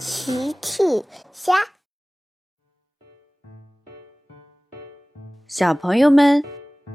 奇趣虾，小朋友们，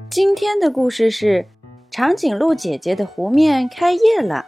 今天的故事是长颈鹿姐姐的湖面开业了。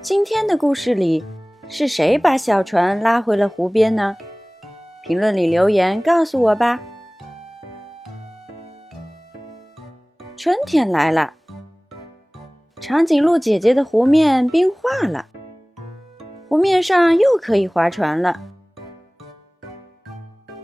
今天的故事里，是谁把小船拉回了湖边呢？评论里留言告诉我吧。春天来了，长颈鹿姐姐的湖面冰化了。湖面上又可以划船了。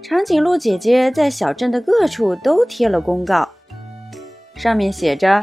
长颈鹿姐姐在小镇的各处都贴了公告，上面写着：“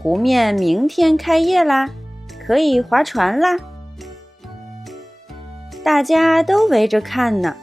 湖面明天开业啦，可以划船啦。”大家都围着看呢。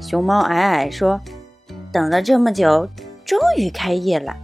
熊猫矮矮说：“等了这么久，终于开业了。”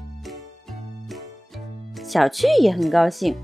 小趣也很高兴：“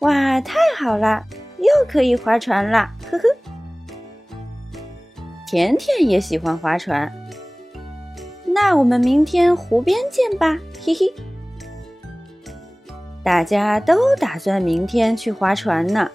哇，太好了！”又可以划船啦，呵呵。甜甜也喜欢划船，那我们明天湖边见吧，嘿嘿。大家都打算明天去划船呢。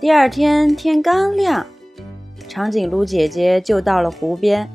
第二天天刚亮，长颈鹿姐姐就到了湖边，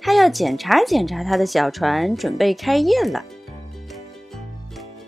她要检查检查她的小船，准备开业了。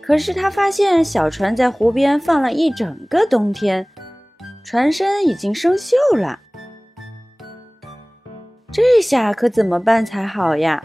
可是他发现小船在湖边放了一整个冬天，船身已经生锈了。这下可怎么办才好呀？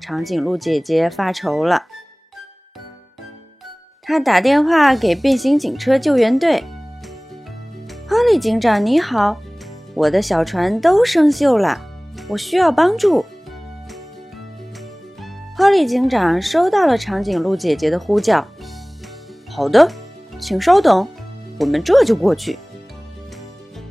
长颈鹿姐姐发愁了。她打电话给变形警车救援队。哈利警长你好，我的小船都生锈了，我需要帮助。波利警长收到了长颈鹿姐姐的呼叫。好的，请稍等，我们这就过去。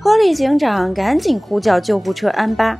波利警长赶紧呼叫救护车安巴。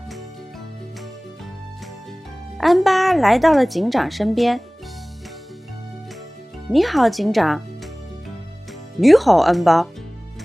安巴来到了警长身边。你好，警长。你好，安巴。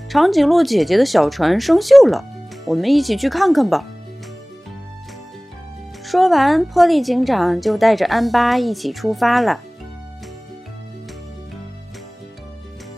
长颈鹿姐姐的小船生锈了，我们一起去看看吧。说完，波利警长就带着安巴一起出发了。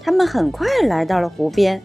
他们很快来到了湖边。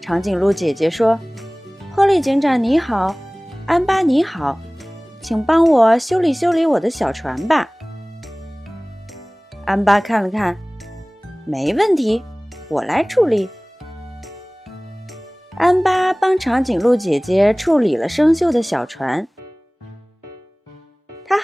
长颈鹿姐姐说：“波利警长你好，安巴你好，请帮我修理修理我的小船吧。”安巴看了看，没问题，我来处理。安巴帮长颈鹿姐姐处理了生锈的小船。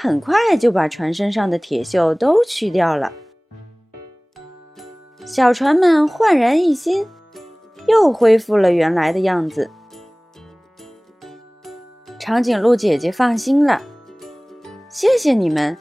很快就把船身上的铁锈都去掉了，小船们焕然一新，又恢复了原来的样子。长颈鹿姐姐放心了，谢谢你们，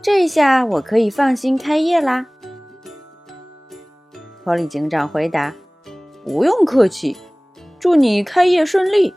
这下我可以放心开业啦。波利警长回答：“不用客气，祝你开业顺利。”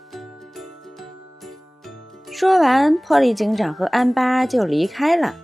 说完，波利警长和安巴就离开了。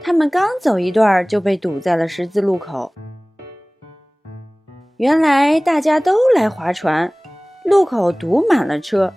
他们刚走一段，就被堵在了十字路口。原来大家都来划船，路口堵满了车。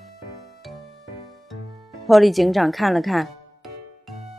波利警长看了看，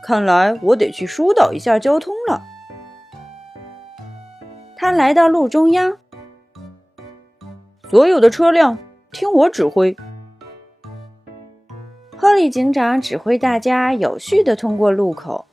看来我得去疏导一下交通了。他来到路中央，所有的车辆听我指挥。波利警长指挥大家有序地通过路口，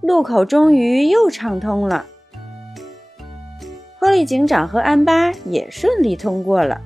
路口终于又畅通了。波利警长和安巴也顺利通过了。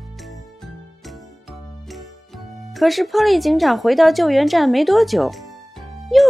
可是，波利警长回到救援站没多久，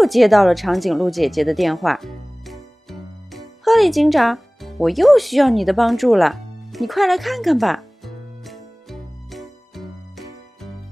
又接到了长颈鹿姐姐的电话：“波利警长，我又需要你的帮助了，你快来看看吧。”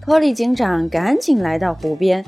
托利警长赶紧来到湖边。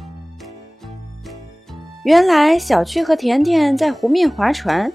原来小趣和甜甜在湖面划船，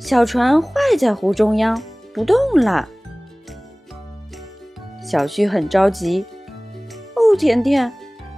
小船坏在湖中央，不动了。小趣很着急：“哦，甜甜，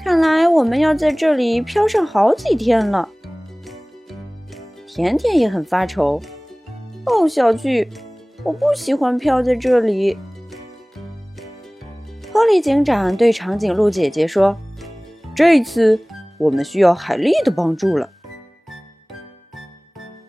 看来我们要在这里漂上好几天了。”甜甜也很发愁：“哦，小趣，我不喜欢漂在这里。”波利警长对长颈鹿姐姐说：“这次我们需要海莉的帮助了。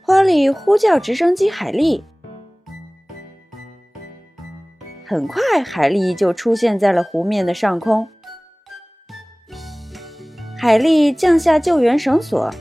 波利呼叫直升机海莉。很快，海莉就出现在了湖面的上空。海莉降下救援绳索。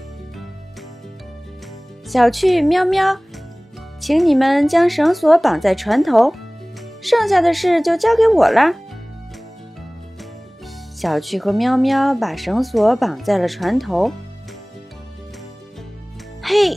小趣、喵喵，请你们将绳索绑在船头，剩下的事就交给我啦。小趣和喵喵把绳索绑在了船头。嘿，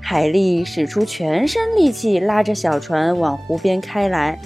海莉使出全身力气，拉着小船往湖边开来，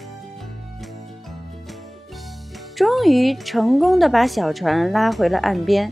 终于成功的把小船拉回了岸边。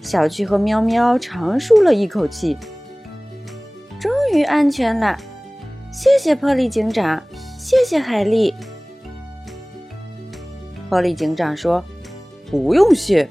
小趣和喵喵长舒了一口气，终于安全了。谢谢波利警长，谢谢海莉。波利警长说：“不用谢，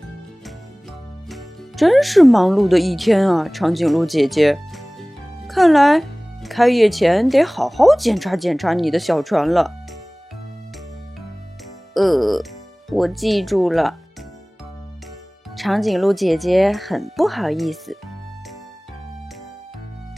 真是忙碌的一天啊，长颈鹿姐姐。看来开业前得好好检查检查你的小船了。”呃，我记住了。长颈鹿姐姐很不好意思。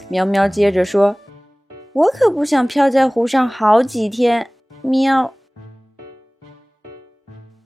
喵喵接着说：“我可不想漂在湖上好几天。”喵。